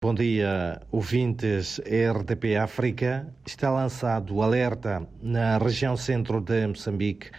Bom dia, ouvintes. RDP África está lançado o alerta na região centro de Moçambique.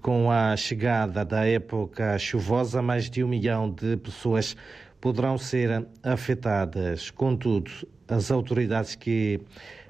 Com a chegada da época chuvosa, mais de um milhão de pessoas poderão ser afetadas. Contudo, as autoridades que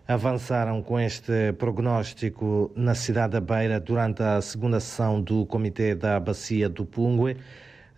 avançaram com este prognóstico na cidade da Beira durante a segunda sessão do Comitê da Bacia do Pungue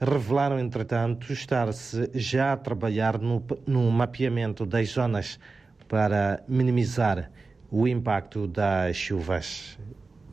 revelaram, entretanto, estar-se já a trabalhar no, no mapeamento das zonas para minimizar o impacto das chuvas.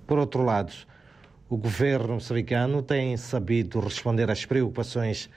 Por outro lado, o governo moçambicano tem sabido responder às preocupações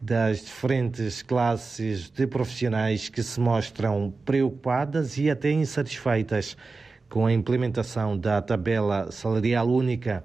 das diferentes classes de profissionais que se mostram preocupadas e até insatisfeitas com a implementação da tabela salarial única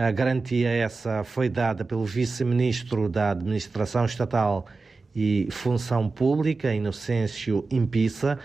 a garantia essa foi dada pelo vice-ministro da Administração Estatal e Função Pública, Inocêncio Impissa,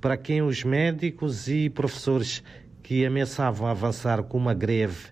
para quem os médicos e professores que ameaçavam avançar com uma greve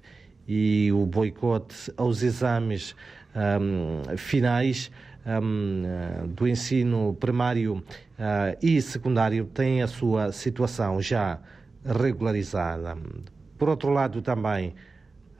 e o boicote aos exames um, finais um, do ensino primário uh, e secundário têm a sua situação já regularizada. Por outro lado, também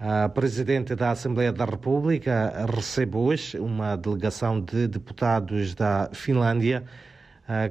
a Presidente da Assembleia da República recebe hoje uma delegação de deputados da Finlândia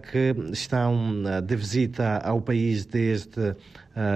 que estão de visita ao país desde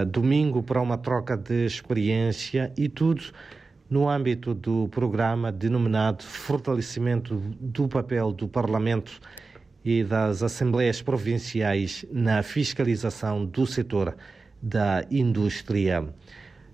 domingo para uma troca de experiência e tudo no âmbito do programa denominado Fortalecimento do papel do Parlamento e das Assembleias Provinciais na fiscalização do setor da indústria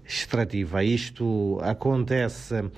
extrativa. Isto acontece uh,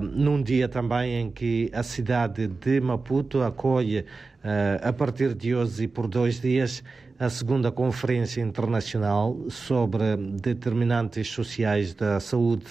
num dia também em que a cidade de Maputo acolhe, uh, a partir de hoje e por dois dias, a segunda Conferência Internacional sobre Determinantes Sociais da Saúde.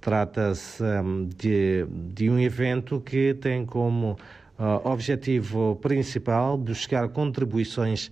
Trata-se um, de, de um evento que tem como uh, objetivo principal buscar contribuições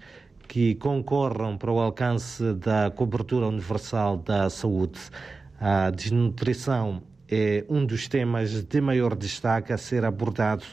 que concorram para o alcance da cobertura universal da saúde. A desnutrição é um dos temas de maior destaque a ser abordado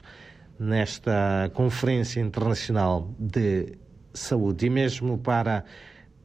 nesta Conferência Internacional de Saúde. E mesmo para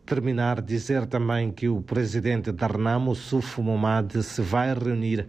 terminar, dizer também que o presidente da Renamo, Sufo Momad, se vai reunir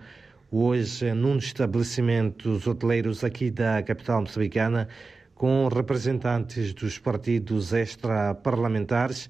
hoje num dos estabelecimentos hoteleiros aqui da capital moçambicana com representantes dos partidos extra-parlamentares.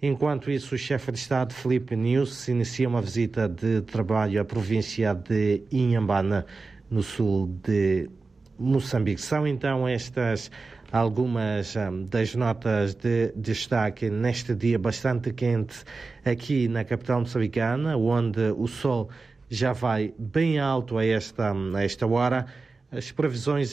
Enquanto isso, o chefe de Estado, Felipe News, inicia uma visita de trabalho à província de Inhambana, no sul de Moçambique. São então estas algumas um, das notas de destaque neste dia bastante quente aqui na capital moçambicana, onde o sol já vai bem alto a esta, a esta hora. As previsões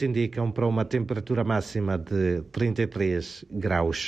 indicam para uma temperatura máxima de 33 graus.